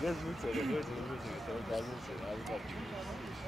ეს ვიცოდე, ეს ვიცოდე, ეს გამოცე, არ ვიყავ.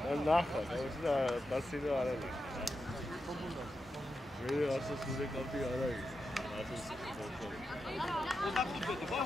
და ნახა, და დასინო არ არის. მე ასე სულე კაპი არ არის. ასე სულე. 25 ხო?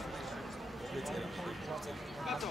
კატო.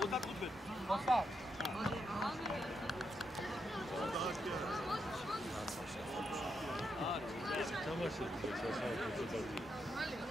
25. მოსა. თამაშობ ეს ასე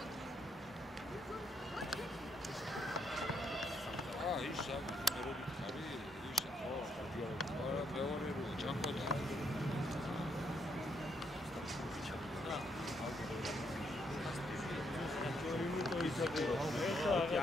ცოტა. აა ისა მეროდი ხარი ისა ხო არა მეორე რო ჩანკოთა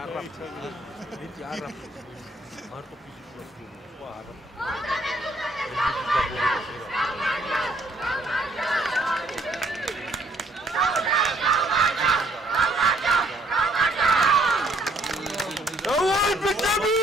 არა მეტი არა მარტო ფიზიკურად ხო არა დავაი ბიჭები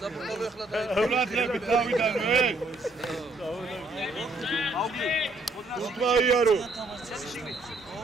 საფრთხე ახლა და ევრატლები თავიდან მე აუგი. უთმაიარო შიგნით.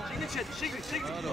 შიგნით შედი, შიგნით, შიგნით.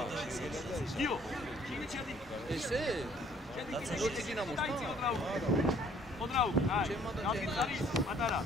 გიო. შიგნით შედი. ესე ნოტი დინამოს მოძრაუ. მოძრაუ. აი. ჩემმა და გასკი ჩემმა. არის პატარა.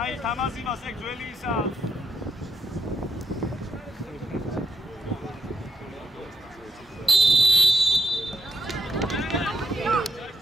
აი თამაზიმას ეგ ძველი ისა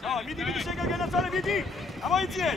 აა მიდი მიდი შეგა განაცვალე მიდი ამოიწიე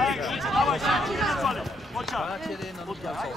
აი კოჩა დავაი შეგა განაცვალე კოჩა აჩერენა მიგავსო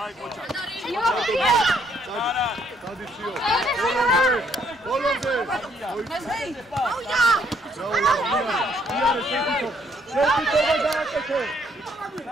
აი კოჩა იო არა გადისიო ბოლომდე ბოლომდე აუია იარე შეკითო შეკითო გააკეთე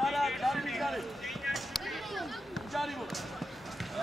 არა დარბი გარე ჯარიმო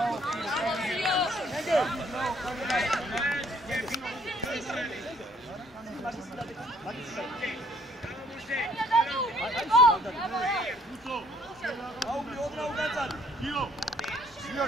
აუგი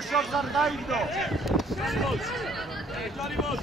იო შორს არ ჯარიმოს ჯარიმოს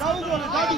გაუგონე დადი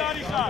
გარიშა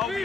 აუგი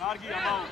კარგია მაუ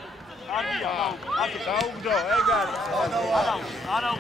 კარგია მაუ აკე გაუგდო ეგ არის არა არა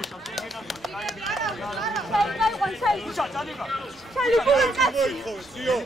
უშავ შეგენა უშა წადიკა მოიქოვე სიო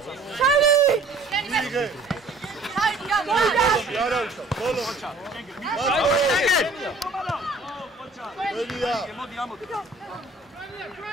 მიგე არ არის ბოლო კოჩა ველია მოდი ამოდი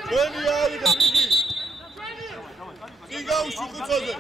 ველია არის და მიგი იგაუში ხუცოზე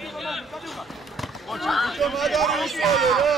კოჩა ხო მაგარი ისწავლე რა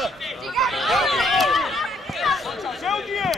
კოჩა შეუდიე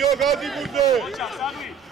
იო გადიბურდე კოჩა სანვი არა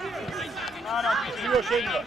პიტი იო შენია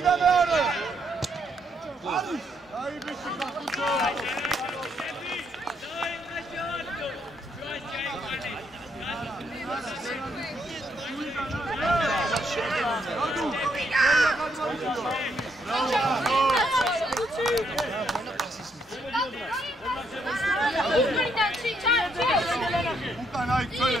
უკან აი წელე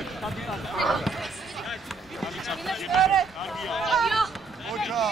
ოჯა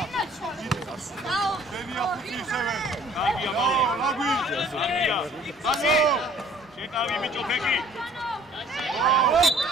დენია ხუთი ისევე კარგია მაუ ლაგვი კარგია ბასი შეკავი ბიჭო ფეკი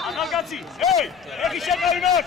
ახალგაცი ეი ეხი შეკავი ნოთ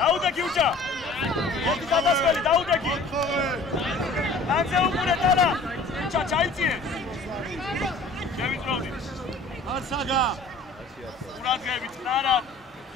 დაუდექი უჭა მოდი გადასწრები დაუდექი. ხოვე განზე უყურე ტარა. უჭა ჩაიწიე შევიწროვდი არსაგა. ყურადღები წნარა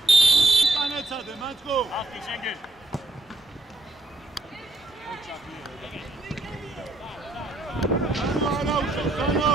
უკანეცადე მანჩკო ახი შენგენ ანუ არა უშო სანო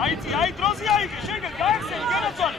აიწი აი დროზი აიღე შენგენ გაიხსენ განაცვალე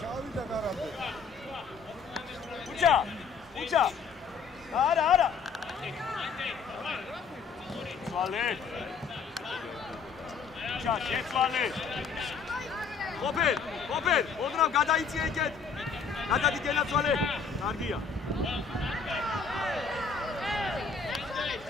ჩავიდა გარამდე უჭა. ბიჭა არა არა. ცვალე ბიჭა შეცვალე. ყოფილ ყოფილ ოდნავ გადაიწია იქეთ გადადი გენაცვალე. კარგია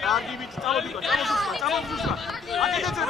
კარგი ბიჭი წამოდი წამოდი წამოდი წამოდი. აკეთე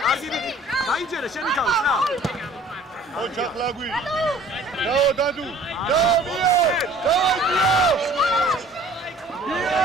კარგი ბიჭი დაიჯერე შენი თავის რა ოჩა ხლაგვი დაო დადუ. დაო მიო დაო მიო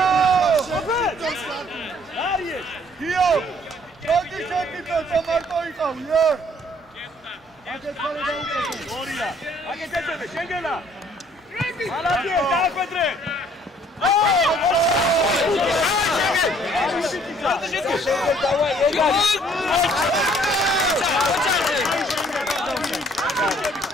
არის გიო ჩოკი ჩოკი თო მარტო იყავი ა აკეთ ხოლე დაუკეთე ორია აკეთე შენგელა ალაგე დააკვეთრე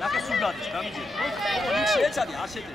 ნახე სულ გადის გამიჯე იქ შეეცადი არ შეძე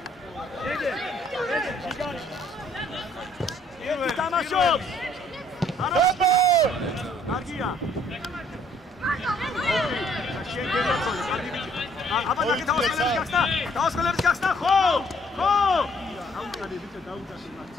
ერთი თამაშობს არა კარგია აბა ნახე თავისუფლების გახსნა თავისუფლების გახსნა ხო ხო აუწარი ბიჭო დაუძახე მათ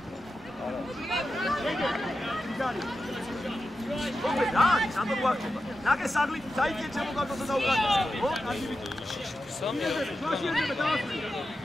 ოპე და სამო გვაქვს ნახე საგლი დაიწე ჩემო კარტოზე დაუგან ხო კარგი ბიჭო სამიაზე შუაში ეძება დავასწრე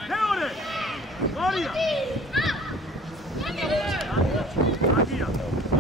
მეორე ორია აგია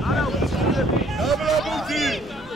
არა უცილები დაბლაბუძი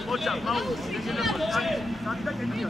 მოჭა მაუ შეგენებო სადი და კენია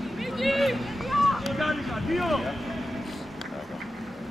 იგანიკა დიო!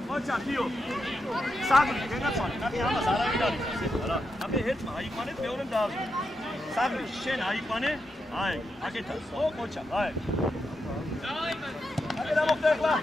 მოჭა დიო! საგლი გენაცვალე ნახე ამას არავინ არის რა აბე ერთმა აიყვანეთ მეორემ დააზრა საგლი შენ აიყვანე აი აკეთა. ო მოჭა აი. აკე დამოხტე ახლა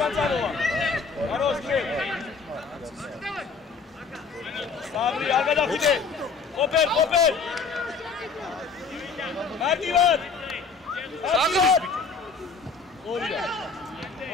განცაროა აროს გრე. საგლი არ გადახვიდე ყოფერ ყოფერ მარტივად საგლის ორია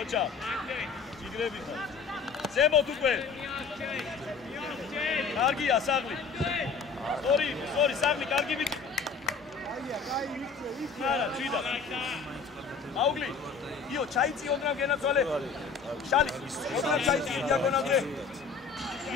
ოჩა ჯიგრები ზემოთ უკვე კარგია საგლი სორი სორი საგლი კარგი ვიცი აია კაი ისე ისე არა ჩიდა აუგლი იო ჩაიწი ოდნავ გენაცვალე შალი ოდნავ ჩაიწი დიაგონალზე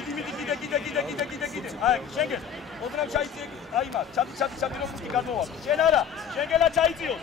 კიდე მიდი კიდე კიდე კიდე კიდე კიდე კიდე აი შენგელ ოდნავ ჩაიწი აი მაგ ჩადი ჩადი ჩადი რომ კი გადმოვა შენ არა შენგელა ჩაიწიო.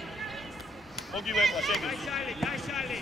მოგივე ხა შენგელ გაიშალე გაიშალე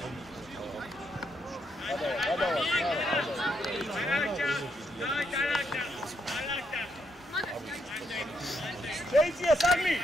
შეიძლება საგლი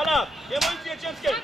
ალა შემოიწია ჩემსკენ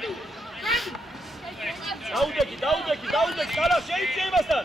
დაუდექი დაუდექი დაუდექი ალა შეიძლება იმასთან.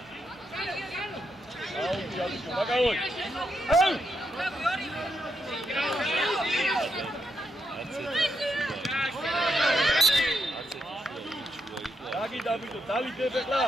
აუ ჯაბი მაგაოი აუ რაგი დავიდო დავიდებ ახლა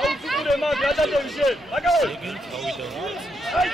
აუ ცუკურე მაგ რა დადევი შენ მაგაოი ეგენ თავიდან აი.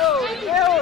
ეო ეო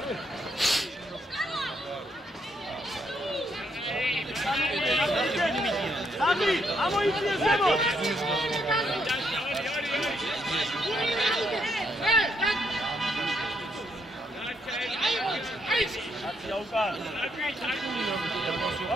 Agi, amoiție zemo! Kați aucan.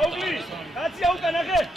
Augli, kați aucan, ahe.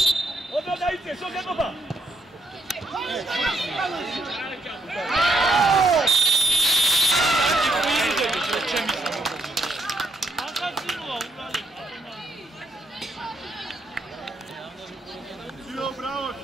Odra da aici, so că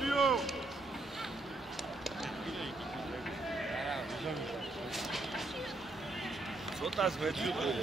სიო ცოტას მეჩუყურე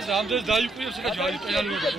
ეს ამდენს დაიყვიებს და ჯვარი პენალურობა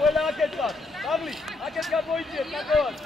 ყველა აკეთვა. პავლი, აკეთ გამოიწიეთ, კაკოვად.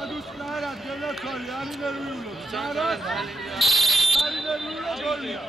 ადუს ნარა დელაქალი არი ნერვიულო ნარა არი ნერვიულო გოლია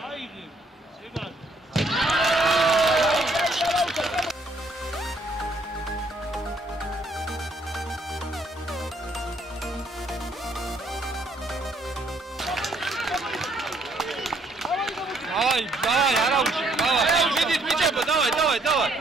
აი, დავაი, არა უჩი, დავაი. მიდით, მიჭებო, დავაი, დავაი, დავაი.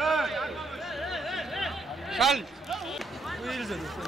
ხალი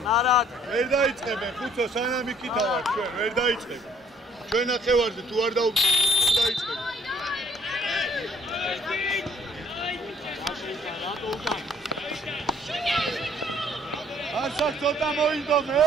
ნარად ვერ დაიწყებენ ხუთო სანამ იქითა ვარ ჩვენ ვერ დაიწყებენ ჩვენ ნახევარზე თუ არ დაუ დაიწყებენ ასა ცოტა მოინდომე.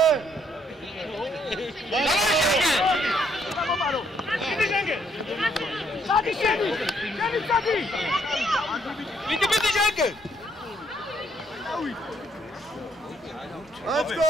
ვიდი ვიდი ჟანგე აცკო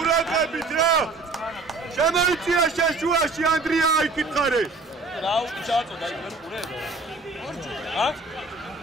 ურაკებით რა? შემოიწია შეშუაში ანდრია აიკითხარე. რაუტი ჩააწოდა იქ ვერ ყურე ა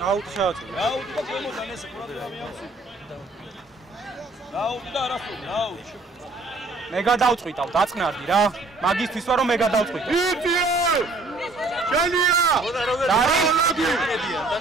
აუტ ჩააწო რაუტი და გემოდან ესე ყურადღება მიაუცი რაუტი და არასწორი რაუტი მე გადავწყვიტავ დაწყნარდი რა მაგისთვის ვარ რომ მე გადავწყვიტავ იწიე შენია დარი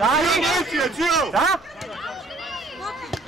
დარი იწიე ძიო რა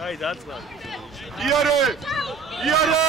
აი დაწყდა იარე იარე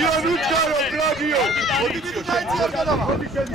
ია ნუჩარო ტრაგიო მოდი ძიო შენ მოდი შენ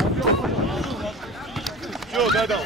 ძიო დადაო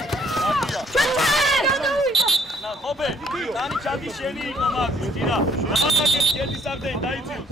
ხობე დანი ჩადი შენი იყო მაგის ჯირა დამაგებს ჯერდი სამდენი დაიწილოს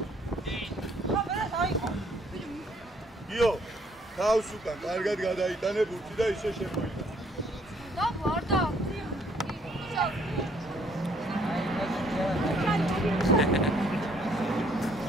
იო თავს უკან კარგად გადაიტანე ბურთი და ისე შემოიდა და ვარდა.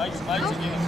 აი მაიცი გიგის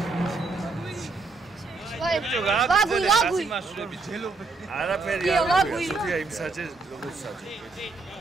ლაგუი ლაგუი იმასულები ძელობ არაფერი არ არის სუთია იმ საჭეს როგორც საჭეს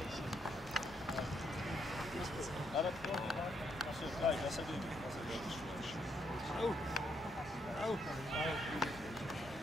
აი გასაგები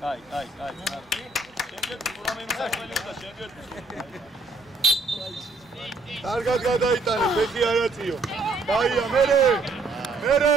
აი აი აი შენგეთ რამე იმსახველი უნდა შენგეთ კარგად გადაიტანე ფეხი არაწიო დაია მერე მერე.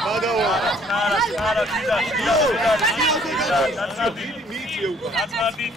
გადავა. არა არა დიდა იო იოზე გადაიტანე მიიწიე უკან აცმარდი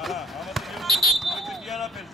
აა ამაზე გიარაფერზე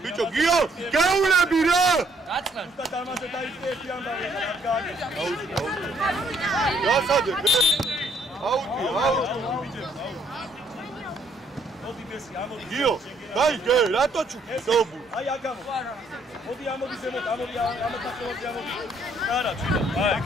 ბიჭო გიო გეულები რა! უბრალოდ თამაზე დაიწე ერთი ამბავი არ გააგეს გასადე აუტი აუტი. მოდი მესი ამოდი. გიო დაი გე რატო ჩუ დობუ აი აგამო მოდი ამოდი ზემოთ ამოდი ამოთ ახალოდი ამოდი. არა თვითო აი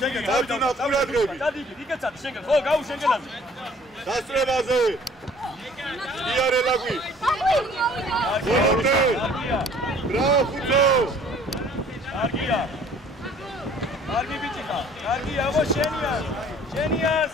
შენგე დავდინა ყურადღები დადი იქეცად შენგე ხო გაუ შენგენაზე დასწრებაზე იარე ლაგვი ვორდე კარგია ბრავო ხუთო კარგია კარგი ბიჭი ხარ კარგია აბა შენიას შენიას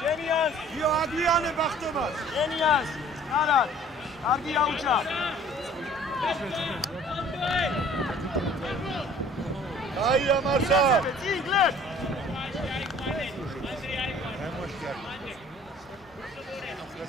შენიას გიო აგიანება ხტებას შენიას არა კარგი აუჩა დაია მარსა ციკლეთ წინაძებე ხელი კარგია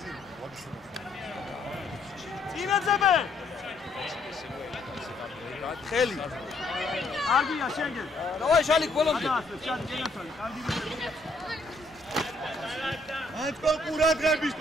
შენგე დავაი შალი ბოლომდე გადაასწრე ჩადი გენაცვალე კარგი ბიჭი ანტო ყურადღების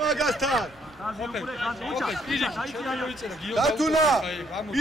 მაგასთან ხაზი უყურე ხაზი უჩა დიდი დაიწია შენ ვიწერა გიო დათუნა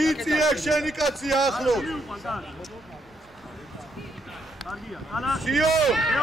იწიე შენი კაცი ახლო კარგია ანა სიო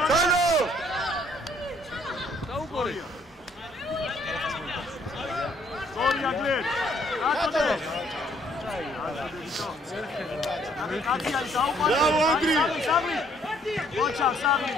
ჩანო დაუყურე სორია გლეთ ატოდე კაცი აი საუბარი ბრავო, ანდრი. სამი ოჩა სამი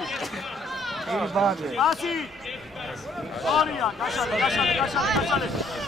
ასი სორია გაშალე გაშალე გაშალე გაშალე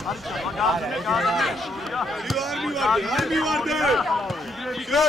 არიცა მაგარდნე გაგდნე სორია სიო არ მივარდე არ გიო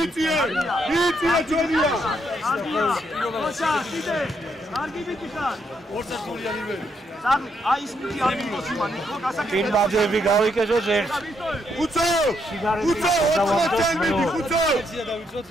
იწიე იწიე ჯონია კარგია ოჩა კიდე კარგი ბიჭი ხარ ორსა სულიანი ვერი სამი აი ის ბიჭი არ მიყოს იმან იქ ხო გასაკეთე კინბაძები გავიკეშოთ ერთ უცო უცო 80 მიდი უცო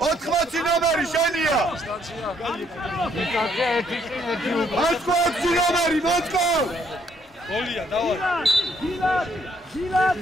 80 ნომერი შენია აცკო 80 ნომერი მოწყო გოლია დავაი დილად დილად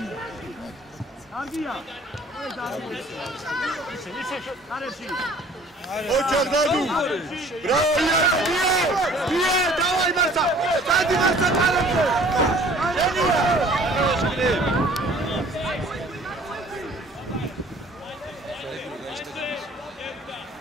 კარგია კარებში ოჩა დადუ ბრავო იე იე იე დავაი მარსა დადი მარსა კარებზე შენია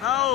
ნაო.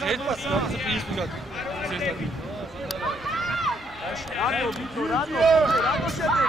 ხედავს რაღაცა პირის პირად ზესტად რატო ბიჭო რატო რატო შედენი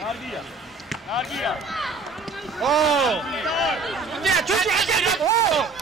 Nargia. Nargia. Oh! Yeah, just right there. Oh!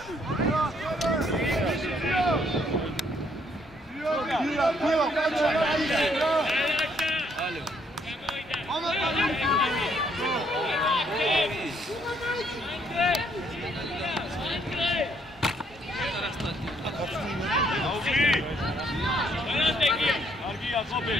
Thank you. მაგას აქე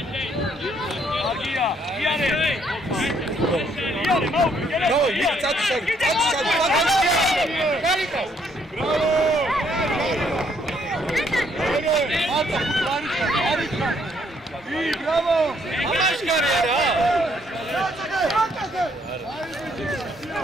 დაუკეტე ოპე რა არის ვიზია თუნდა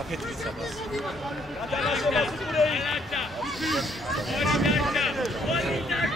ოპე ოპე სოლე უკრიდა თუთი არ მიცე გენაცოლ დაბლა ვარ და ისროლე მაღალი რა ოპე გადმოიწია იძე აგია არგია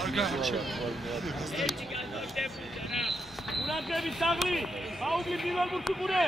არგია ო დია დია დია არგია ოპე არგია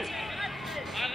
იარე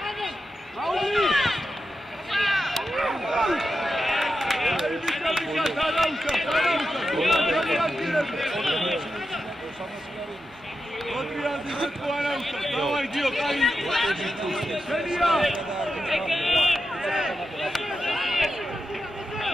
იარე მაუ გენაცოლ წაწი წაწი ბრავო ამაშკარია რა სანო დაგევაზე გენაცვალე არ გაარჩევ ურაგები საღლი აუგლი პირველ ბურთი ყურე აუგლი დავაი გიო კარი შენია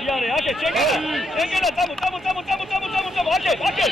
იარე აკე ჩეკელა ჩეკელა წამო წამო წამო წამო წამო წამო წამო აკე აკე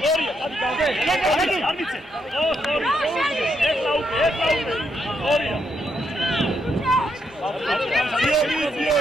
სორია წადი გავდე ჩეკელა არ მიცე ო სორი ეხლა უკვე ეხლა უკვე სორია გიო გიო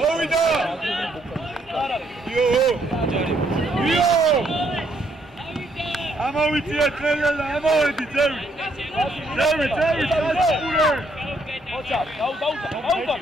მოვიდა გიო გიო ამოვიწია ტრელა ამოვედი ძევი ძევი ძევი სასწურე ოჩა დაუ დაუ დაუ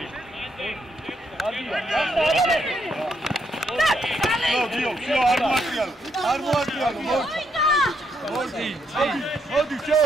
გიო გიო გიო არ მოატრიალო არ მოატრიალო მოდი მოდი მოდი შო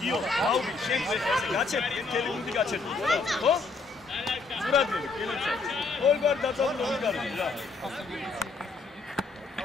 გიო აუგი შენ ესე გაჩერდ მთელი მუნდი გაჩერდ ხო სურათები კილოცო ყველგარ დაწამლო ვიგარი რა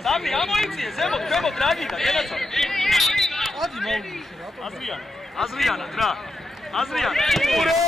სამი ამოიწიე ზემოთ ქვემოთ რა გიდა კილოცო ადი მოვლი რატო აზრიან აზრიანად რა აზრიან ურე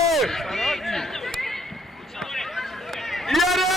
იარე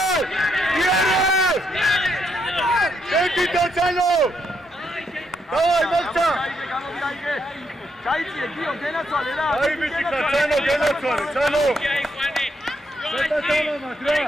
იარე ეკი დაცანო დავაი მოხდა ჩაიწიე გიო გენაცვალე რა აი ვიცი კაცანო გენაცვალე ცანო შეტაცანო მაგრამ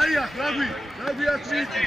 აი ახ რაგვი რაგვი აქ ვიცი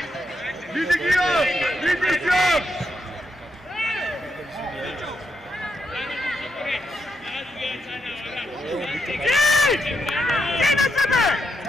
ვიცი გიო ვიცი გიო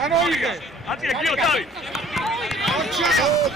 ამოვიგე აწიე გიო დავი ო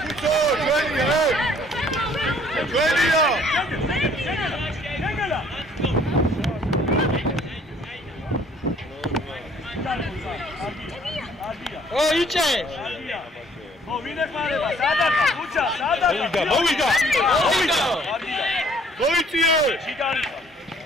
ფუცო ჩვენია ჩვენია შეგელა ო იჭე ო ვინ ეხმარება სადაკა უჩა სადაკა მოვიდა მოვიდა მოიწიე შიგარიხა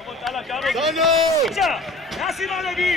ო წალა გარო ცანო უჩა ნასიმალები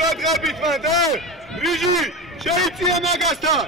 ყურადღებით მანდ რიჟი შეიწია მაგასთან.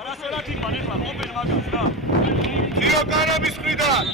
არასდროს იქან ეხლა ოპენ მაგას რა ძიო კარების მხრიდან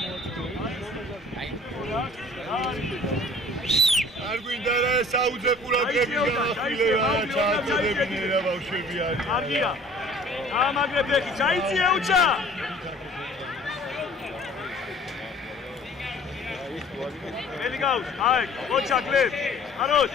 არ გვინდა რა საუძე ყურადღები გაახილე რა ჩააწოდებინე რა ბავშვები არის კარგია ამაგრე ბექი ჩაიწიე უჩა ელი გავს აი ოჩა კლებ აროს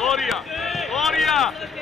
გორია გორია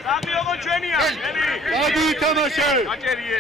სამი ოღო ჩვენია ელი. გადი ითამაშე გაჭერიე.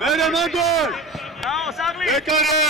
მერე მანდ რაო საღლი. ეკარე!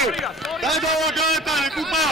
გადავა, გაატარე კუპა!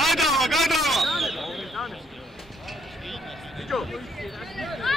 გადავა, გადავა! ბიჭო.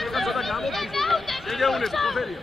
ეხლა ცოტა გამოფხიზი შეგეუნები ყოფერია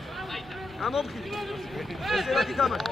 გამოფხიზი ესე რა გითამაშე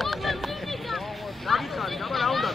რა გითხარი გაბა რა უნდა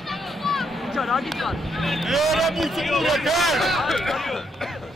ბიჭა რა გითხარი მეორე მუცულა გე!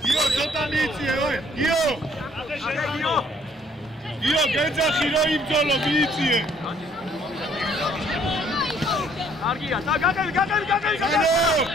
გიო, ცოტა მიიწიე, ოე! გიო! აგე გიო გიო, გეძახი რომ იმძოლო, მიიწიე! კარგია და გაგები გაგები გაგები ანუ!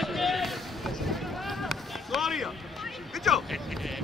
სორია ბიჭო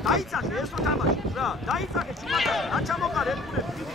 დაიცახე ესო თამაში რა დაიცახე ჩუმადა რა ჩამოყარ ეთქუნები დიდი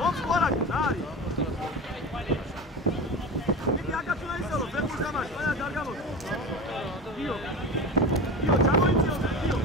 მომს ყარაკი რა არის იგი აკაცუნა ისალო ფეხბურთს თამაში ყველა გარგამო გიო გიო ჩამოიწიო გიო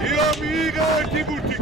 გიო, მიიღე ერთი ბურთი,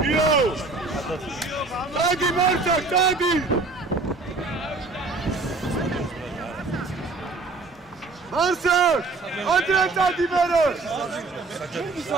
გიო! დაგი მარცა, დაგი! მარცა!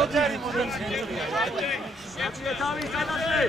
ადრე დადი მერე! აწია თავი სადასე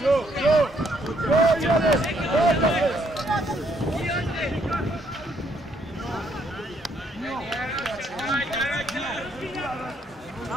ჯო, ჯო! ჯო, იარე!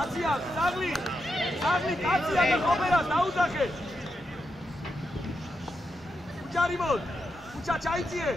აწია საღლი საღლი კაცია და ყოფერა დაუძახე უჩარი მოდ უჩა ჩაიწიე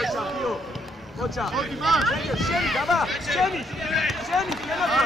ოჩა პიო ოჩა მოდი მას შენი გაბა შენი შენი კენაჩე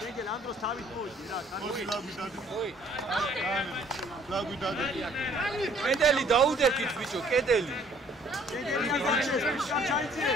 შენგელ ანდროს თავით მოიდი რა კარგი ლაგვი დადი. კედელი დაუდერკით ბიჭო, კედელი. ანდროს ჩაიწიე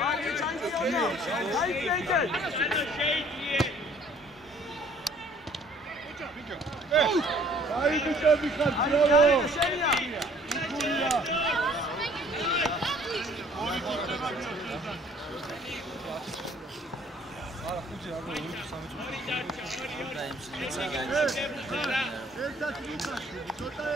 მაგი ჩაიწიე დაიწიე აი ბიჭები ხარ, აი ბრავო! აი შენია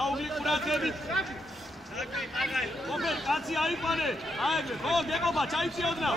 აუგი ყურადღებით ოპერ კაცი აიყვანე აეგრე ხო გეყობა ჩაიწიოდნა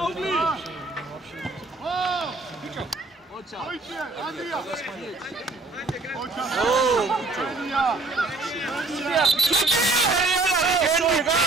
აუგი ო ბიჭო ოჩა ანდია ოჩა ანდია ანდია გენი გა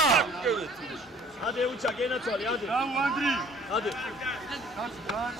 ადე უჩა გენაცვალი ადე რაუ ანდრი ადე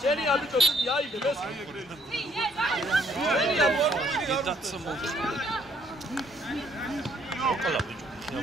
შენი აბიტო აიგე ეს შენი აბიტო დაცმოთ ოკალა ბიჭო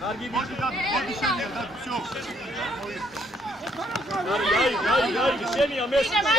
კარგი ბიჭო და ბიჭო და ბიჭო აი აი აი აი შენია მე შენია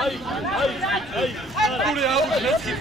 აი აი აი პური აუ ლეცი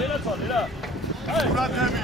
ლერაცვალე რა ყურადები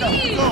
შენია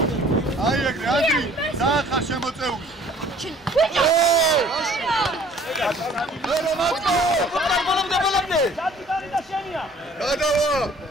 აი ეგ რანგი დაახა შემოწეული ბიჭო რა მათო ბოლომდე ბოლომდე გადავა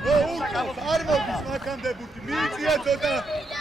არ მოდის მაგამდე ბურთი. მიიწია ცოტა.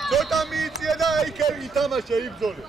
ცოტა მიიწია და აი ქე ითამაშე იბძოლე.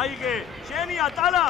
აიგე შენია ტალა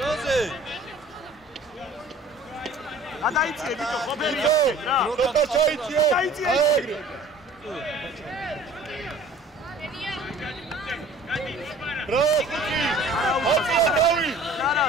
როზე. გადაიწიე ბიჭო ხობერია რა ცოტა ჩაიწიე. ჩაიწიე. ბრავო ხუთი. აწია თავი. არა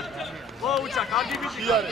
ო უჩა კარგი ბიჭი იარე.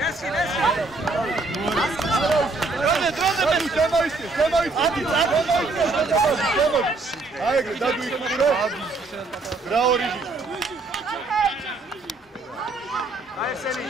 ლესკი ლესკი დროზე, დროზე მე შემოიცე, შემოიცე. ადი, შემოიცე. აი ეგრე დადუ იქურო. ბრავო რიგი. აი ესენი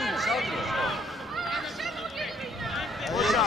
ოჩა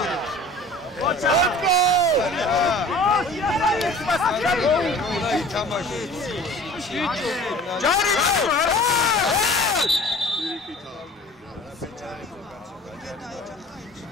ოჩაკო თამაში ჩიჩო ჯარი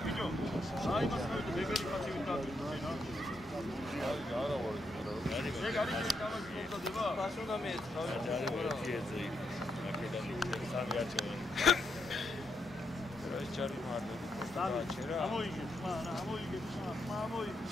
ბიჭო აი მას მეგერი კაცი ვიტყვი არა ვარ ეგ არის კამაკი მომწოდება მას უნდა მეეწყა ჯარი ერთი ეძი აქედან სამი არჩევანი არის ჯარი მარტო დააჩერა. ამოიგებ ხმა რა ამოიგებ ხმა ხმა ამოიგებ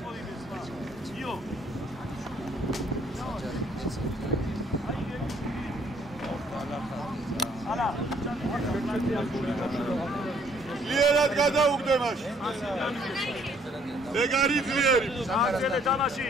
ამოიგებ ხმა იო. აი ალა ძლიერად გადაუგდე მაშინ ეგარი ძლიერი სამწელე თამაში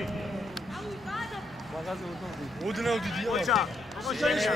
მაღაზია უთმობდი უდნევდი დიო ოჩა ოჩა არის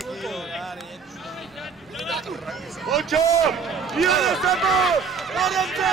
ოჩო ლიერად საბო არამწე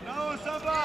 ბრავო, საბა.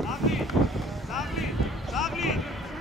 საღლი, საღლი, საღლი.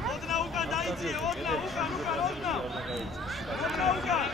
ოდნა უკან დაიწიე, ოდნა, უკან, უკან, ოდნა. ოდნა უკან.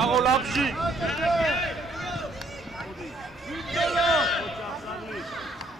აღო ლაფში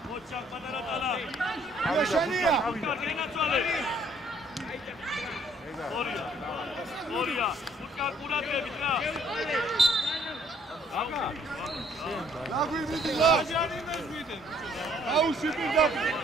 მოჩა პატარა ტალა. შენია გენაცვალე. ორია. ორია. უკან ყურადღებით რა. აბა. რაგვი მიდი ლა აუში პირდაპირ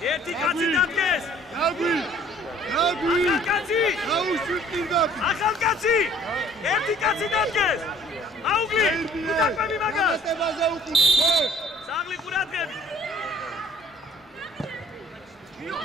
ერთი კაცი დადგეს. რაგვი რაგვი ახალ კაცი. აუში პირდაპირ ახალ კაცი. ერთი კაცი დადგეს. აუგლი. უდაკვები მაგას. ეტებაზე უკუთხე საღლი ყურადღები. გიო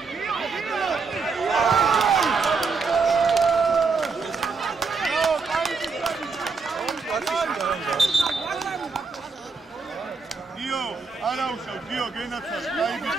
არა უშავ გიო გენაცვალე გაიგე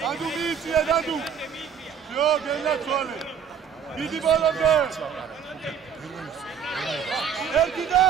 დადუ მიიწია დადუ. გიო გენაცვალე. დიდი ბოლომდე. ერთი და.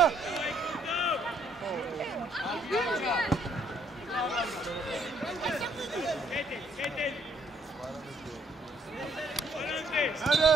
არა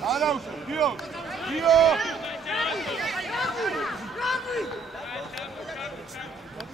არა უშავ გიო გიო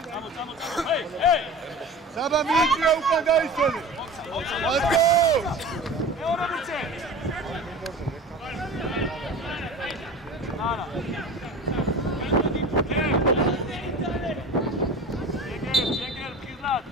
წამო, წამო, წამო. ჰეი, ჰეი. საბა მიიწია უკან დაისვენე ატკო მეორე მიცე. არა. ეგერ, ეგერ, ფხიზლად.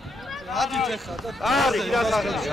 ადით ეხა და არის გასაღები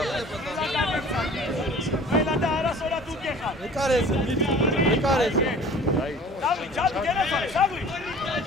ყველა და არასოლა თუ გეხარ. ეკარეზე მიდი ეკარეზე საღლი, ჩადი, გენაცვალე, საღლი.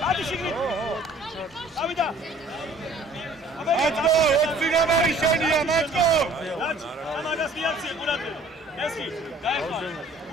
ჩადი შიგნით. ავიდა. ატკო ექცინამარი შენია მატკო რაც ამაგას მიაქცია ყურადღე. ესკი, დაეხლა.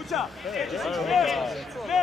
უჩა, ეჭი სიჩქარე. მე.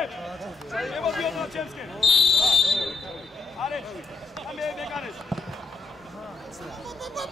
შემოდიოდო ჩემსკენ. არე, ამე მეკარეს.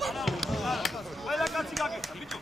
ყველა კაცი გაგეხა, ბიჭო.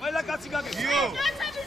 ყველა კაცი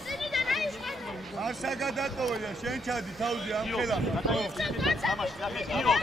წინიდან აიშვენ. არ საგადატოვია შენ ჩადი თავზე ამ ხელა თამაში, გიო,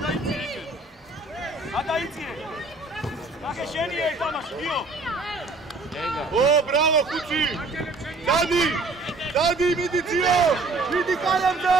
გადაიწიე გადაიწიე. ახე შენია ეს თამაში, გიო. ო ბრავო ხუჩი დადი დადი მიდი ძიო მიდი კალამდე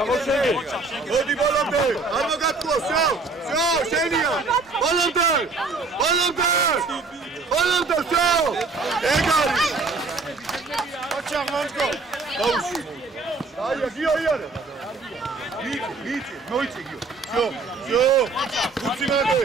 ამოშე მოდი ბოლომდე. არ მოგატყუო შო შო შენია. ბოლომდე ბოლომდე ბოლომდე შო ეგ არის ოჩა მონკო ბავშვი აი აგიო იარე. მიწი მოიწი გიო. შო შო ხუთი მანდე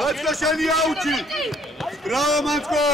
მანცკო შენია აუჩი ბრავო მანცკო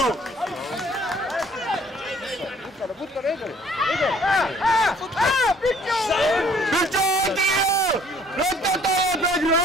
ბუტკა ბუტკა ეგრე ბიჭო დიო რატო დააგრე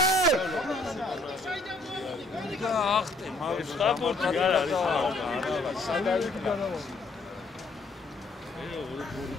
ახტე მავე სპორტი არ არის.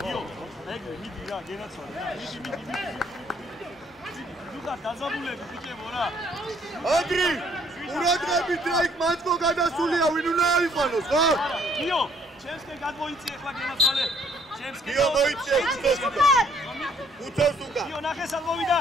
გიო, ეგრე მიდი რა, გენაცვალე მიდი, მიდი, მიდი. ნუღა დაზაბულები ბიჭებო რა. ანდრი ყურადღებით რა იქ მაცკო გადასულია ვინ უნდა აიყვანოს ხო გიო, ჩემსკენ გადმოიწიე ახლა გენაცვალე. გიო მოიწიე უცოს უკან უცოს უკან გიო, ნახე სად მოვიდა.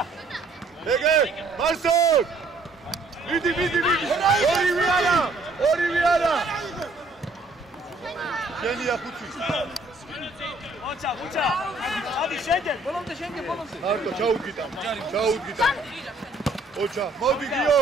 ეგე მარსონ მიდი, მიდი, მიდი. ორივე არა, ორივე არა. შენია ხუთი. ოჩა, ოჩა. ადი შენგენ, ბოლომდე შენგენ, ბოლომდე. მარტო ჩაუდგიტა. ჩაუდგიტა. ოჩა, მოდი გიო.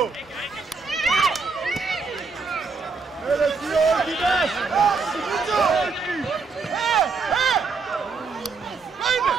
ელე გიო, გიდა. უძო. ე, ე. მაინე.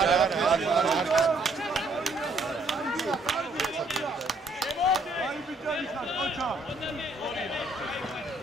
არა, არა, არა, არა. აი ბიჭარი ხარ, ოჩა.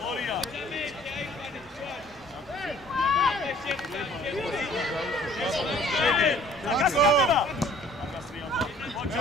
ორია. გასაგება.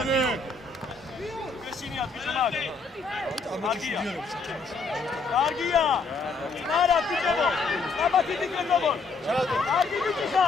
ელე. გესინია ბიჭებად. კარგია. კარგია. არა ბიჭებო. საბათი ბიჭებო. კარგი ბიჭისა.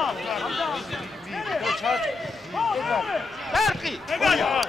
კარგი. ეგაა.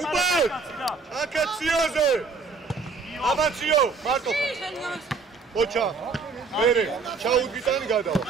უბერ! აკაციოზე! აბაციო, მარტო. ოჩა. მერე, ჩაუდგიტანი გადავა.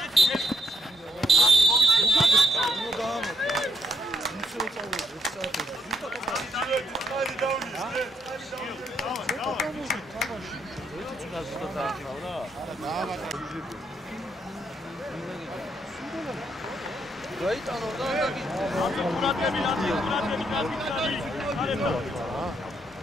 კურატები, კურატები, კაპიტანი. არებდა.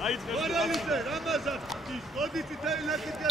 აი წეს. მარალისე, რამაზან, ის მოდი წითელი ლაკიტი.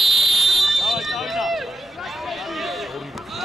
დავაი, დავიდა.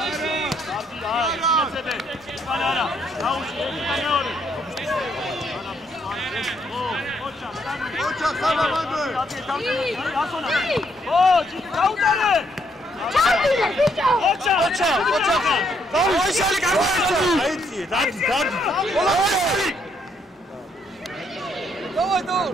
არა. კარგი, აი, მეცედე. ისპან არა. დაუში, ერთი და მეორე. ო, ოჩა, სამი. ოჩა, ხალამანდე. ათი, თავი, აი, ასონა. ო, ჩიტი, გაუტარე. ჩავდიდე ბიჭო ოჩა, ოჩა, ოჩა. ოიშალი გამოიწვი აიცი, დადი, დადი. დავაი დავ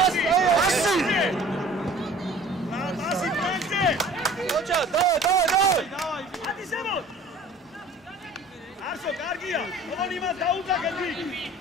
ასი. ასი პრინცე. ოჩა დავაი დავაი დავაი ადი შემოთ. არსო კარგია. ოღონ იმას დაუძახე დი.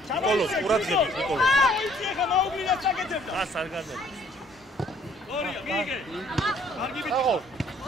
ნიკოლოს, ყურადღებით, ნიკოლოს. აიცი ახლა მაუგლინა საკეთებდა. ას არ გაძებ. ორია, მიიგე. კარგი ბიჭი. აღო.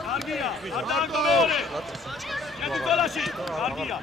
კარგია. არ დააგო მეორე. ერთი თოლაში. კარგია.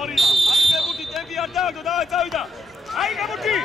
ორია. აი გებუთი ტემპი არ დააგო, დავაი წავიდა. აი გებუთი.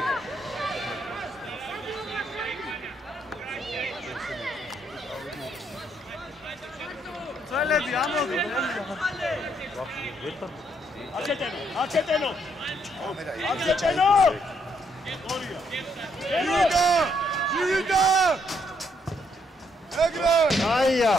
წელები ამოდი აჩეტენო. აჩეტენო. ორია. ჟივიდა! ჟივიდა! ეგრე! აია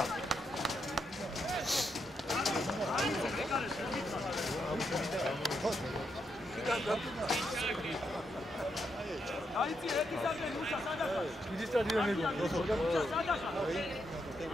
აიცი ერთი საგე ნუშა სადახა. დიდი სტადიონი გონია სადახა.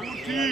ურთი!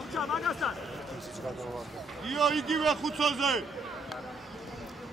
უჩა მაგასთან. იო იგივე ხუცოზე!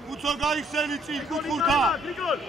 ხუცო გაიხსენი წინ კუთხურთა! გრიგოლ.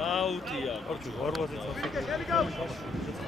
აუტია ხორჩი ვარვაზე მიგე გელი გავუშვა.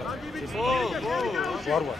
კარგი ვიცი. ო, ო. ვარვა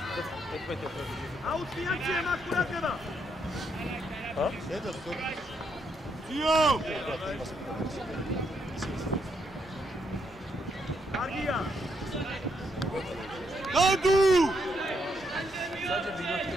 აუციანცია მაგ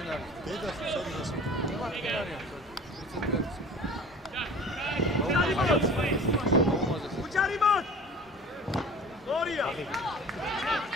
ყურადღება. ჰა შედა სულ იო! კარგია. დადუ! უჩარი მოთ. ორია.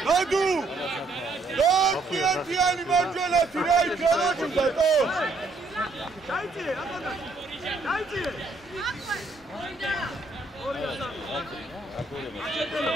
დადუ! დაკიათიანი მარჯვენათი რა იქნება ბატო? დაიჭირე, აბანდა. დაიჭირე. ორია სამი. აჩეტენო.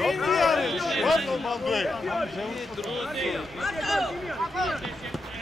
რომი არის? ბატო მანდე.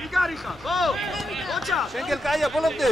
იგარიხა, ხო? ოჩა. შენგელ კაია ბოლომდე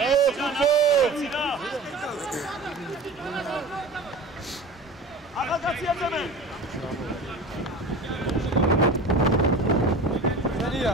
ე ხუცო! ახალგაზრდები. შენია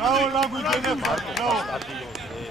რაო ლაგუ ჯენეფა, რაო.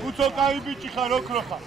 უცო კაი ბიჭი ხარ, ოქრო ხარ.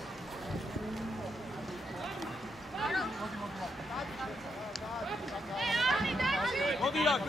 მოდი აქ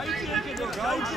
აიწი ეკეთო გაიწი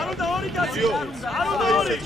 არ უნდა ორი კაცი არ უნდა არ უნდა ორი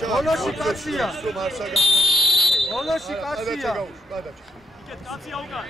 ბოლოში კაცია. ბოლოში კაცია. იკეთ კაცი აუკან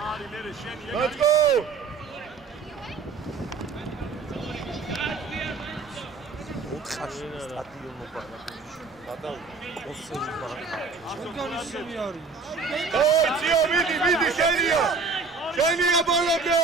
არი მერე შენი ეგ ბაჭკო! ოთხაში სტადიონო ბანა. გადაუ. ოსელი ბანა. არის ой, ციო, მიდი, მიდი, შენია. შენია ბოლომდე.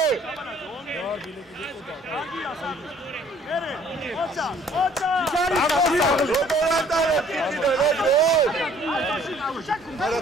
აგია სამი ერე 20 20 როგორ ატარებ კიდიდან ეგრე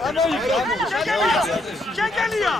ანუ შეგელია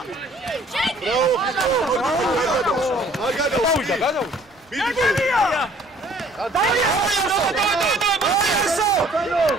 მაგადა გავიდა გადავიდა შეგელია დაია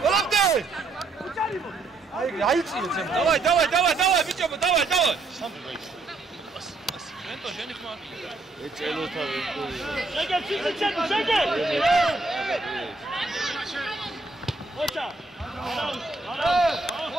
ოლამდე აი რაიწიე ძემ დავაი დავაი დავაი დავაი ბიჭო დავაი დავაი სამი გაიჩი ენტო შენი ხმარია ეჭელოთა შეგე ციკი შეგე შეგე! ოჩა!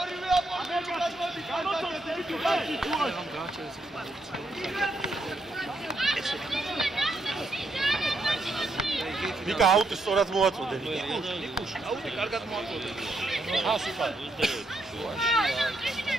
ორივე აპორტი გადმოდი გადმოდი თუ გაჩეს ნიკა აუტი სწორად მოაწოდე. ნიკუში, აუტი კარგად მოაწოდე. ხა, სუფა.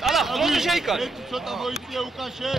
ალა, ხოთი შეიკარ. ერთი ცოტა მოიწია უკანშე.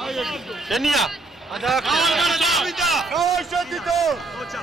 აი ეგ. შენია. დავაი შედიდო!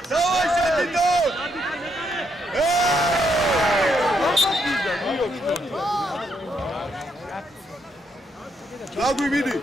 დავაი შედიდო! დაგვი მიდი.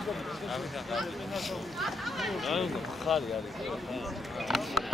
ხალი არის.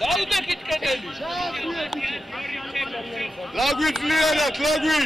დაუდექით კედელი. ლაგვი ძლიერად, ლაგვი!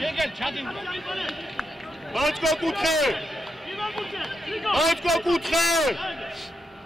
შეგენ ჩადინდა. ბაჭკო კუთხე! ბაჭკო კუთხე!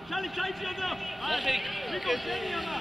ჩალი ჩაიწია და აი ნიკო შენია მა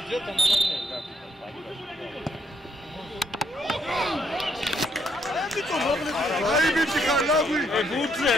აი ბიჭი ხარ ლაგვი! ბუთზე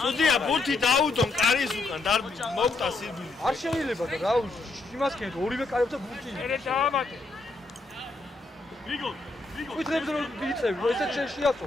სუდია ბუთი დაუდო მყარის უკან და მოკტა სიბილი არ შეიძლება და რა იმას ქენთ ორივე კაიობდა ბუთი ერე დაამატე. რიგო რიგო ვითრებს რომ ვიწევ რომ ესეც შეშიაწო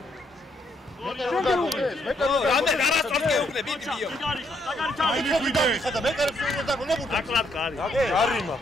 რამე არასწორს გეუბნე ბიდი ბიო დაგარი ჩავი და მეკარებს ვერ დაგონებულა აკლად კარი კარიმა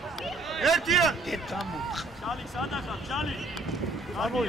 ერთიან გამოთხა ჩალი სადახარ ჩალი ამოი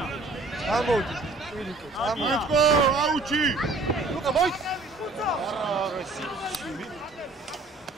ამოდი პირიკო ამოიტკო აუჩი ლუკა მოიც არა რესი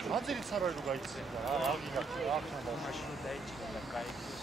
მაძერიც არ არის გაიცე და აგიგა ახლა მაშინ დაიჭირა და გაიგოს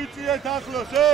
ვიწიეთ ახლოს ე!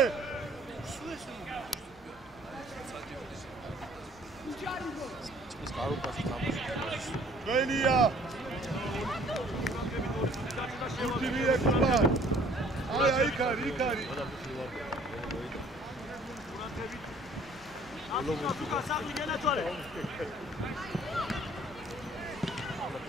ჩვენია შუთი მიეკობა აი იქ არის იქ არის აბა თუკა საღლი გენაცვალე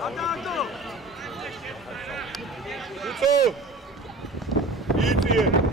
ატა ატო უცო იწიე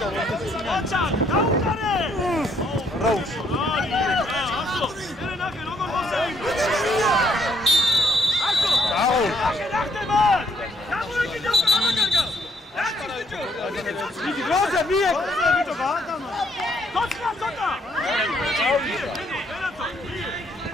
აჩა დაუკარე რაუს ასო ერე ნახე როგორ მოსეი ასო აუ ნახე ნახდება! გამოიგიდე უკან მაგარგა ნახე ბიჭო იგი როზე მიე ბიჭო გაატამა ცოტა! ცოტა აი ერათო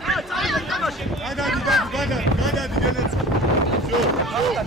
აი წაიღე თამაში! გადადი დადი გადადი გადადი გენეცო შო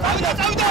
წავიდა წავიდა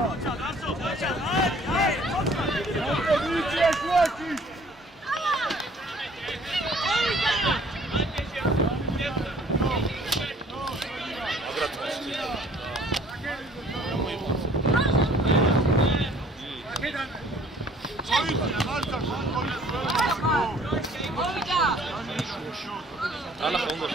აჩა ასო აჩა აი აი ცოტა იწიე შუაში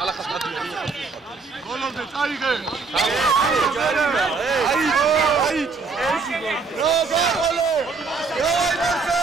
ალახა გოლონდე წაიღე აი აი რო გოლო რო იმასო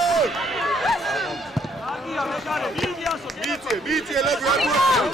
აგია მეკარე მიწე მიწე ლაბი არ მოაქვს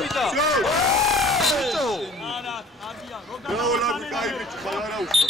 ლაბი კაი ბიჭი ხარ არა უშო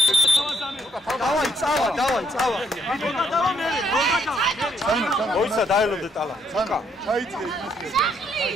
დავაი წავა დავაი წავა გაგა დავა მე რო გაგა მოიცა დაელოდე ტალა ცანკა ჩაიწიე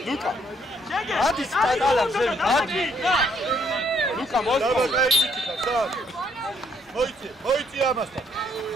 ლუკა ადის ტალა ზემ ადი ლუკა დავა მოსკო კაი ბიჭი ხარ სა მოიწე მოიწე ამასთან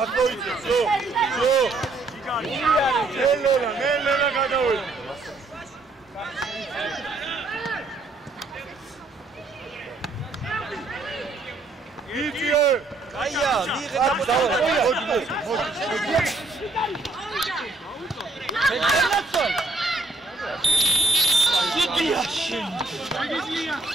აქ მოიწე შო შო ნელონა ნელონა გადავედი იწიე აია მიიღე და დავა მოდი მოდი მოდი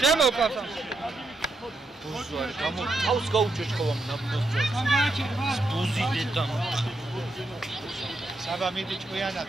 შემოკავ თავს გაუჩეჩქოვა ნაბუზს ბუზი დედა საბა მიდი ჭკვიანად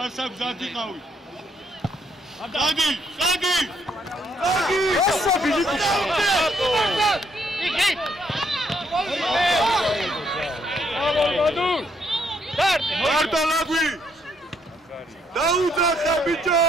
არ საქვს დადიყავი დაგი დაგი დაგი ესო ბიჭი მარტო ლაგვი დაუძახა ბიჭო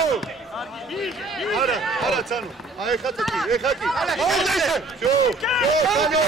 არა არა ცანო აი ხატი ეხა კი მოდი შო შო ცანო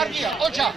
არგია ოჩა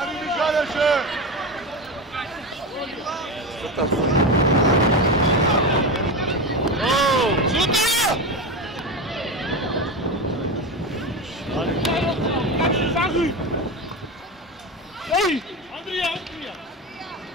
არი მიხარაშე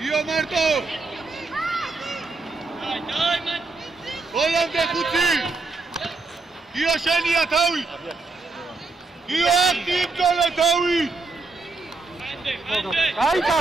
იო მარტო ბოლომდე ხუთი იო შენია თავი იო აქტი იმწოლე თავი აიკა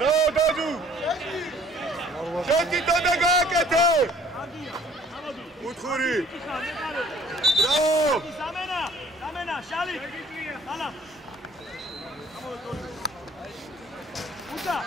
რა დადუ შენი დოდა გააკეთე უთხური ბრავო სამენა სამენა შალი ალა უცა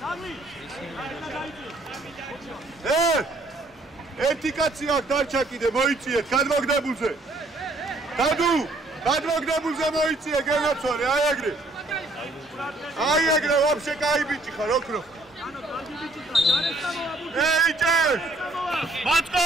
სამი აიცა დაიწე ე ერთი კაცი აქ დარჩა კიდე მოიწიეთ გადმოგდებულზე დადუ გადმოგდებულზე მოიწიე გენაცვალე აი ეგრე აი ეგრე ვაფშე кай ბიჭი ხარ ოქრო ე იჭე მაწყო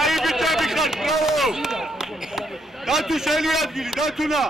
აი ბიჭები ხარ ბრავო დათუ შენი ადგილი დათუნა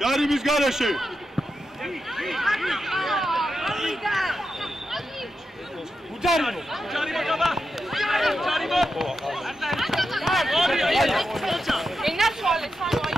ჯარიმის გარეშე უჯარიმო ჯარიმო დაბა ჯარიმო ენაცვალე სანო აი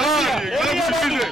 აი, გამიშვიდე.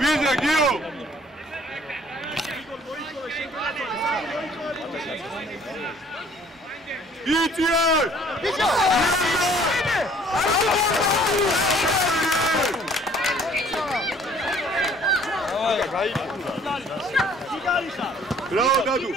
ვიზა გიო. ბრავო დადუ.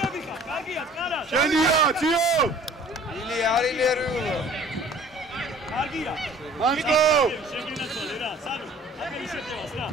კარგია, წარა. შენია, ციო! ილი არის ნერვიულო. კარგია. მანკო! შეგინაცვალე რა, სანუ. აკელი შეტევას რა.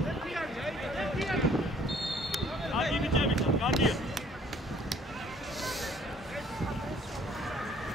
აი ბიჭები, კარგია.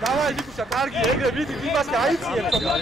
დავაი ნიკუშა კარგი ეგრე ვიდი იმასე აიციე ცოტა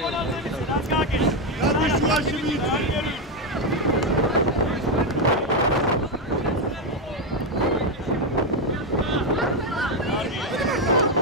რაც გააკეთე. გაბი შუაში მიიწი.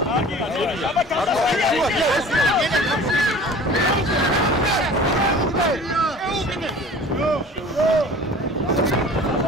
კარგია,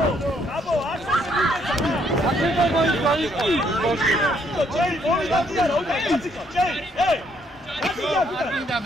ძორი. აბა კაცო. აბო, ახლა ჯეი, ორი დაგია რა, უკან კაციკა, ჯეი, ეი. კაციკა, კაციკა.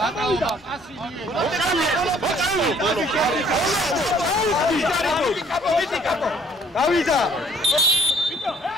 გავიდა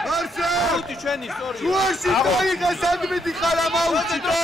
მარსა! უთი ჩვენი სწორი. შუაში დაიღე სანდმიტი ხარ ამაუჩიტო!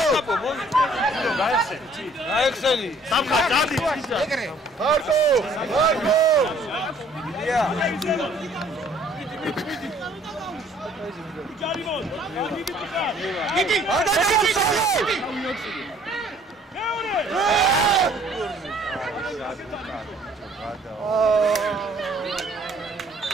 გაიხსენი. სამხა დადი ეგრე. მარკო! მარკო! ჯარიმონ, კარგი ბიჭია. იგი! ადადაკი! მეორე.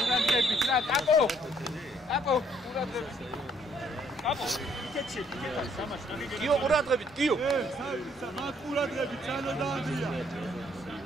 ურადღებით რა, კაპო. კაპო, ურადღებით. კაპო, იქეთში, იქეთში, სამას ნაგიგე. გიო ურადღებით, გიო. მათყურადღები ჩანო დაადია.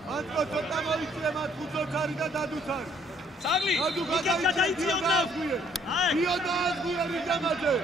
მათყო ცოტა მოიწია მათ ხუცოთარი და დადუცარი. საღლი, დადუ იქეთ გადაიწიო და. დააზღვიე. აი, იო დააზღვიე რიგამაძე.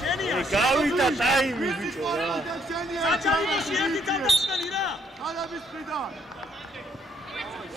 შენია. გავიდა ტაიმი ბიჭო რა. საჭარიმოში ერთი თავდასხმელი რა. არაბის მხრიდან.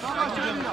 სამაშენია.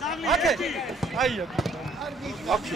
საღლი, აკე. ერთი. აი აკი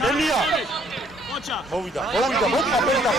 შენია. ოჩა. მოვიდა მოვიდა მოვიდა მოვიდა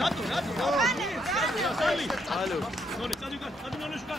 რატო, რატო? საღლი. ალო. ნორე, წადიკა, წადინონეშკა.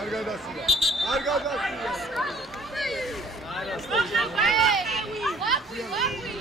არ გადასია. არ გადასია. ლაკვი ლაკვი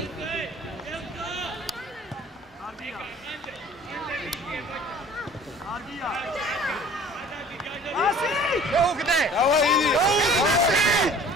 არგია. ასი! შეუგდე. დავაი ილი.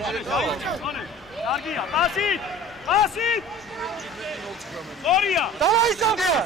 კარგია, პასით! პასით! ორია! დავაი სამგია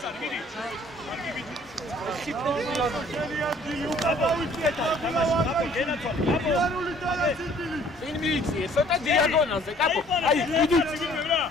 წინ მიიწიე ცოტა დიაგონალზე კაპო აი მიდი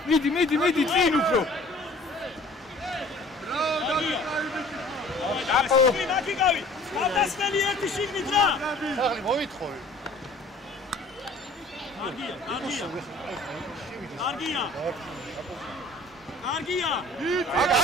მიდი მიდი მიდი წინ უფრო კაპო! ნაკიკავი! გადასხელი ერთი შიგნით რა! საღლი მოვითხოვე. კარგია, კარგია. კარგია.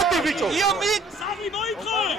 აკი ბიჭო გიო მი. საღი მოიწოე!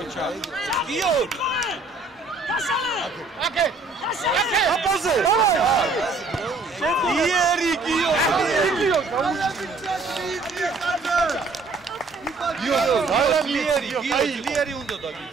ოჩა. გიო! გასალე! აკე. გასალე! აპოზე იერი გიო. გიო გიო. დალა მიერი გიო. აი მიერი უნდა და გიო.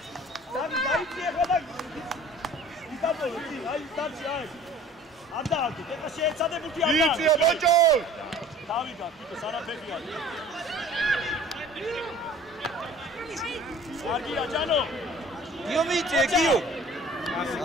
საღი დაიწიე ხო და იდაბოლო, წინ, აი დარჩი აი. არ დააგდო, ეხლა შეეცადებოდი არ დააგდო. იცია ბაჭო! დავიდა, თვითონ სანაფეხია. კარგია, ჯანო. გიო მიიწე გიო.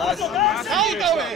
ასო, აუტავე.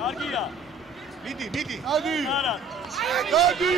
კარგია. მიდი, მიდი. ადი! არა. გადი!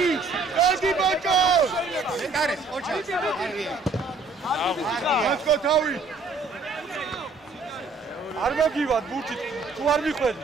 გადი ბაჭო! ეკარეს, ოჩა. კარგია. მათქო თავი. არ მოგივად ბურთით თუ არ მიხვედი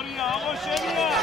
ორია, აღო შენია.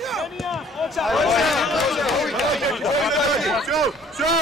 შენია, ოჩა. შო, შო,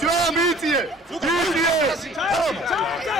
შო მიიწიე. მიიწიე. ჩაუტე.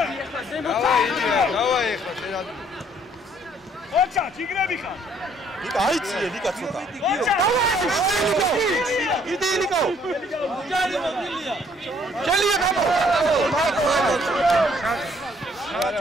დავაი ილია, დავაი ეხლა შეიძლება. ოჩა, ჩიგრები ხარ. ნიკა აიციე ნიკა ცოტა ოჩა. მიდი ილიკო ჯელია გამო არა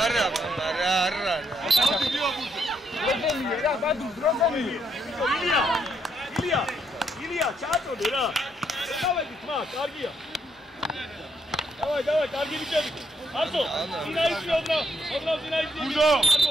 არა არა რა ბადუ დროგომი ილია ილია ილია ჩაწოდე რა. დავედი თმა კარგია. დავაი დავაი კარგი ბიჭები. არწო ძინაიცი ოდნა ოდნა ძინაიცი გუდო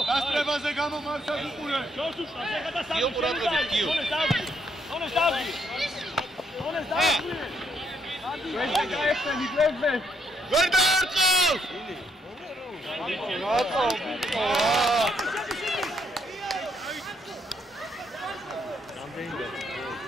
გასტრებაზე გამომართა უყურე ჯოსუშა ეხა და სამი გიო. ონეს დავდი ონეს დავდი. ონეს დავდი ვეჟე გაიხსენი ვეჟე ვერ დაარწოს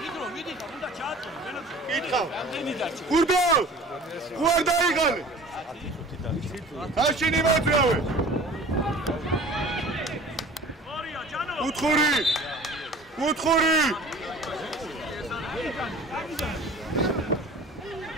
იგრო მიდი უნდა ჩააწოდე ვენოც კითხავ გუდო ხო არ დაიღალე გაშინი მოძრავე ორია ჯანო კუთხური კუთხური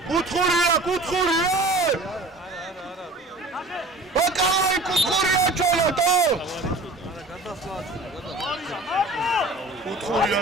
კუთხურია კუთხურია! კუთხურია ჩოლოტო ორია მარტო კუთხურია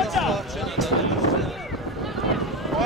ოჩა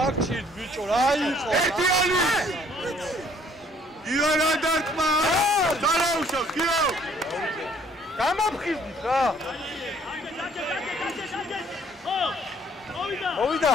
არჩით ბიჭო რა იყო? ეტიანი იონა დარტყმა დარაუშავს გიო! გამოფხიზდით რა? დაჭე დაჭე დაჭე დაჭე ო მოვიდა მოვიდა მოვიდა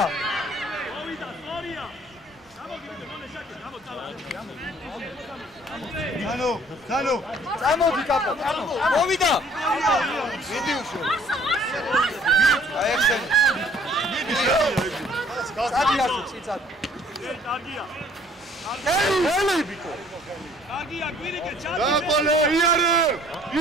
თანო თანო წამოდი კაპო წამო მოვიდა მიდი უშო აიხსენ სადიასო ციცად ე კარგია ელი ელი ბიჭო კარგია გვირიკე ჩადი დაყოლე იარე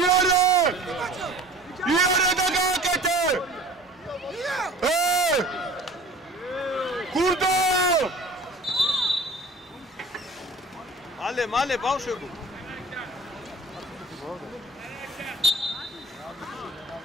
იარე იარე და გააკეთე ე გურდო მალე მალე ბავშვებო.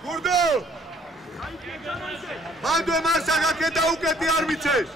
გურდო! მანდ მასა გაკეთა უკეთი არ მიცეს.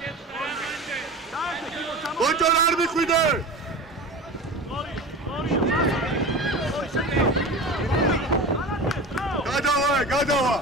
ბოჭო არ მიხვიდე! გადავა გადავა!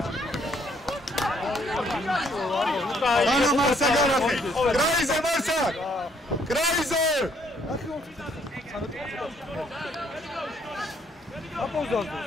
ანუ მასა გარაფი კრაიზე მასა კრაიზე აპოზონდო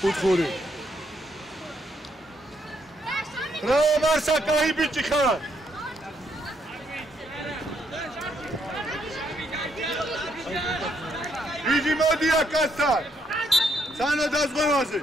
კუთხური რა მარსა კაი ბიჭი ხარ იგი მოდია კაცთან სანო დაზღვევაზე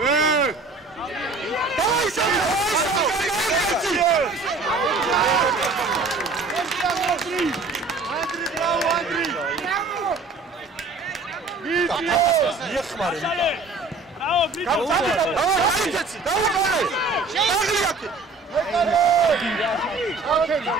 თამაშო ე დაისა დაისა ანდრი ბრავო ანდრი იხმარე ბრავო გრიტო დაიძეცი დაუყარე შეიძლიათ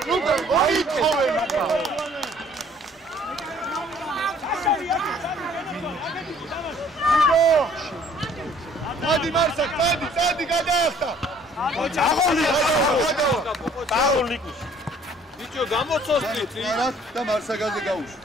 ნუ გაიწოვე მადი მარსა წადი წადი გადაახტა აღოლი აღოლი კუს ბიჭო გამოცოსდით არა და მარსაგაზე გაუშვ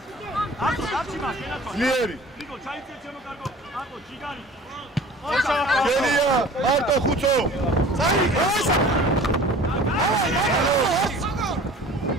აკო კაცი მას ენათო ძლიერი. იგო ჩაიწე ჩემო კარგო. აკო ჯიგარი. გელია მარტო ხუცო. წაი გასა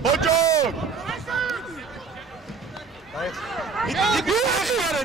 ბოჭო იგრი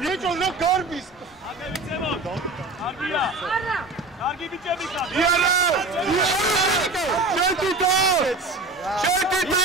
ნიჭო ნო გორბის აკე ვიცემო კარგია. კარგი ბიჭები ხარ იარა! იარა შეტიტო შეტიტო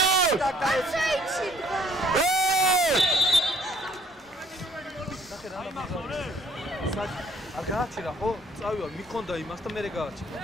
არ გააჩერა ხო წავივა მიქონდა იმას და მე გააჩერა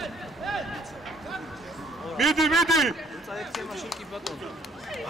მიდი მიდი წაიქცე მაშინ კი ბატონო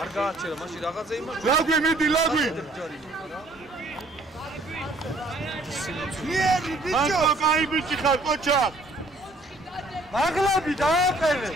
არ გააჩერა მაშინ რაღაცა იმას ლაგვი მიდი ლაგვი იერი ბიჭო. მარტო კაი ბიჭი ხარ კოჩა მაგლები დააყენე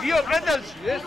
გიო კედელში ეს.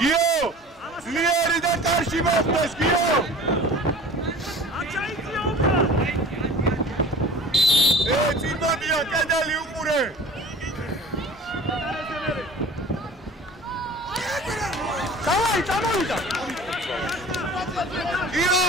გიო ძლიერი და კარში მოხდეს გიო. ე წინბადია კედელი უყურე დავაი წამოვიდა გიო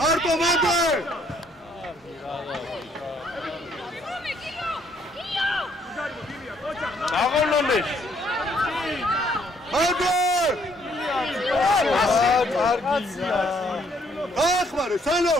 მარტო მანდე აღონონეს მანდე კარგია ახმარე სალო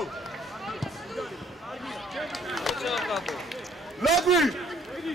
ლაგვი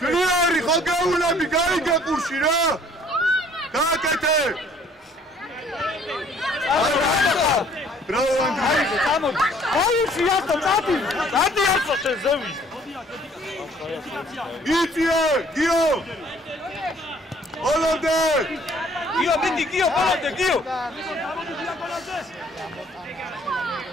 ძლიერი ხო გეულები გაიგე ყურში რა გააკეთე! ბრავო ანდრე წამოვიდა აი შეატო წადი წადი არცო შენ ზევი იწიე გიო! ოლოდე გიო მიდი გიო ბოლოდე გიო!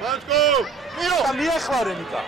ბატკო გიო! მიეხმარე ნიკა.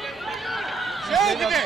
შეუდგე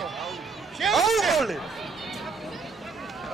აუღოლე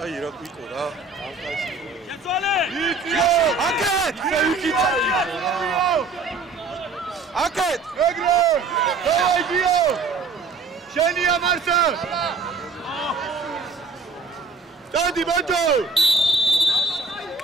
აი რა კვიტო რა? იწიე აკეთ! შეიქიცა აკეთ! ეგრე დავაი გიო შენია მარსა სტადი ბატო!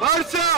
მარსა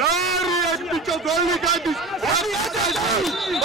რა არის ეს ბიჭო გოლი გადის? რა გადის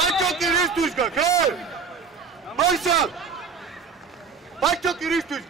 ბატო კირისთვის გა ხე მარსა ბატო კირისთვის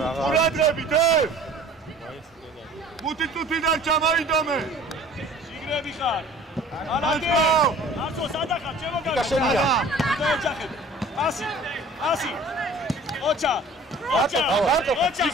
გა ყურადღებით ე მუთი თუთი დარჩა მაიდომე შიგრები ხარ. ალაგე. არცო სადახარ, ჩემო გაგა. გაშენია. დაეჯახებ. ასი. ასი. ოჩა. ოჩა. ბატო, ოჩა.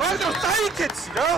ბატო საიქეცი რა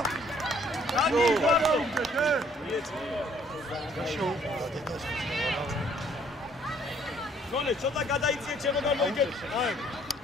გოლე ცოტა გადაიწიე ჩემო გამოიგეთ აი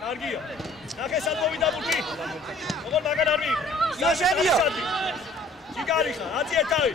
კარგია. ნახე სად მოვიდა ბურთი როგორ მაგარ არ მიიღო საშენია ჯიგარი ხარ აწიე თავი.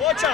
ბოჩა.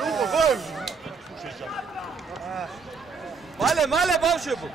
რუგო გოლ მალე მალე ბავშვებო.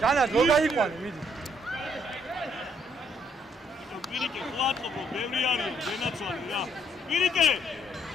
ჯანა რო გაიყვანე მიდი. პირიკე ხო ატყობო ბევრი არის ვენაცვალი რა. პირიკე!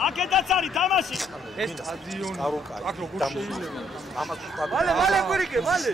აქედაც არის თამაში. ეს სტადიონი აროკაი აქ როგორ შეიძლება ამას ვთქვათ მალე მალე კვირიკე მალე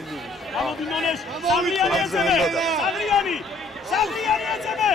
ამოდინონეს, საგრიანი ეცემე. საგრიანი. საგრიანი ეცემე.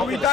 ავიდა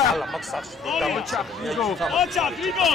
გიგო. ოჩა, გიგო.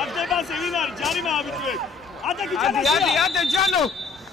აღდებაზე ვინ არის? ჯარიმა ამიტვე. ატაკი ადი ადი ადი ჯანო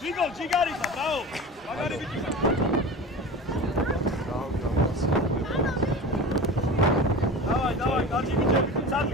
გიგო, ჯიგარი ხარ, ბაო. მაგარი ბიჭი ხარ. დავაი, ბიჭები, წადი.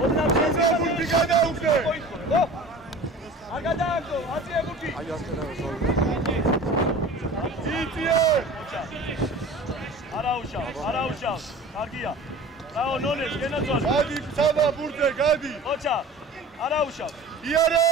გუნდა შეიძლება ბურთი გადაუგდე ხო? არ გადააგდო, აწიე ბურთი. იწიე არაუშავ, არაუშავ. კარგია. ბაო, ნონეს, გენაცვალე. გადი საბა ბურთზე გადი ოჩა, არაუშავ. იარე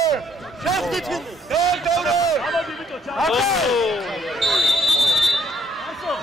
შეხტით დაადავრე ამოდი ბიჭო, ჩა.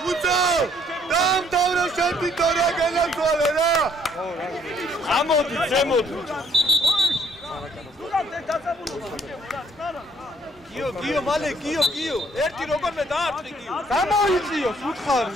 უცა დაამთავრე შენ თვითონია განაცვალე რა ამოდი ზემოდი და ნანა. გიო გიო მალე გიო გიო ერთი როგორმე დაარტყი გიო გამოიწიოს უთხარი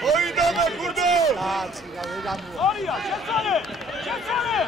მოიდამე გურდო ორია, შეცვალე. შეცვალე.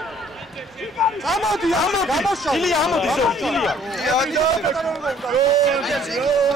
ამოდი ამოდი ილია ამოდი ზო ილია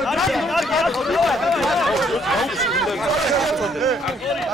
კარგი,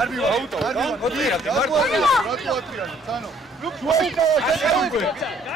არ მივა აუტო მოდი რა მარტო რატო ატრიანი სანო ნუ ჩვენკა შევიდე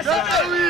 შევი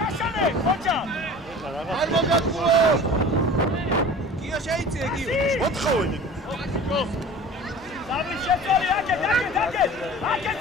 გაშანე, ხოჭა. არ მოგატყუო გიო შეიწიე გიო. მოთხოვენი საგრი შეცვალე, აკეთ, აკეთ, აკეთ. აკეთ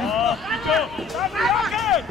აა, ბიჭო, საგრი აკეთ.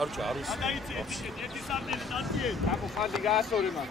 არჩა არის გადაიწიე, ბიჭო, ერთი საგრი დაწიე. აკო ხანდი გაასწორე მან.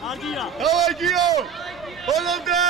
კარგია. დავაი გიო ბოლომდე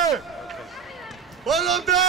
ბოლომდე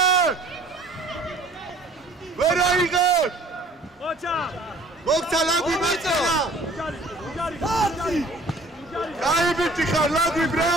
ვერ აიღებ ოჩა მოგცა ლაგვი მოგცა კაი ბიჭი ხარ ლაგვი ბრో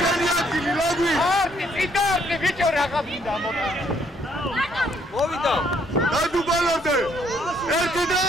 შენი ადგილი ლაგვი! იტარდი ბიჭო რაღაცა მოვიდა. დადუ ბოლომდე ერთი და!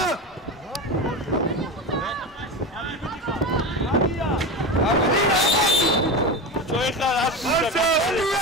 ეხლა რა არცა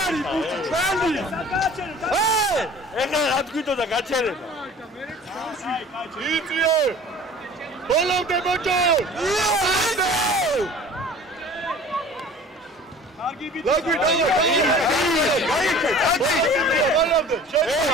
არის ბუჩი ჩვენი! ეხლა რა თქვითო და გაჩერება იწიე ბოლომდე მოჭო კარგი ბიჭი ლაგვი დავა გაიქე გაიქე ბოლომდე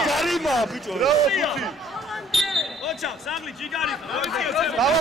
ჯარიმა ბიჭო ბრავო ბუჩი ოჩა საღლი ჯიგარი დავა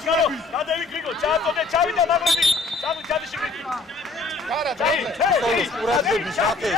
ჩავიდა გადავი გრიგო ჩააწოდე ჩავიდა მაგლები საღლი ჩადიში გრიგო არა დაიმე ყურადღების შაკე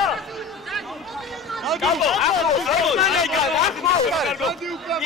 გაბო ახლო ახლო ახლო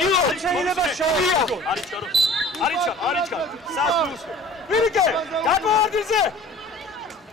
იო შეიძლება შოვია არის ჩარო არის ჩა არის ჩა სასუს ვირიკე გადმოვარდიზე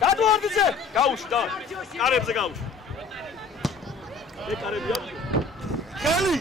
გადმოვარდიზე გაუში და კარებზე გაუში ე კარები აქვს ხელი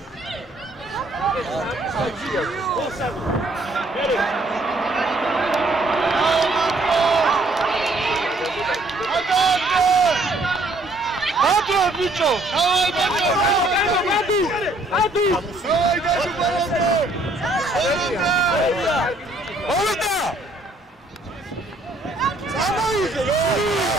ო საგო მერე აბრო ბიჭო დავაი ბაჭო ადი ადი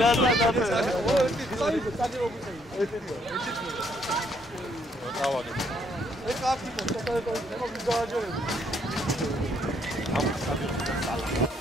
დავაი დადუ ბოლომდე ბოლომდე მოვიდა ამოიღე ეს აქტივო, ეს აქტივო, ეს აქტივო,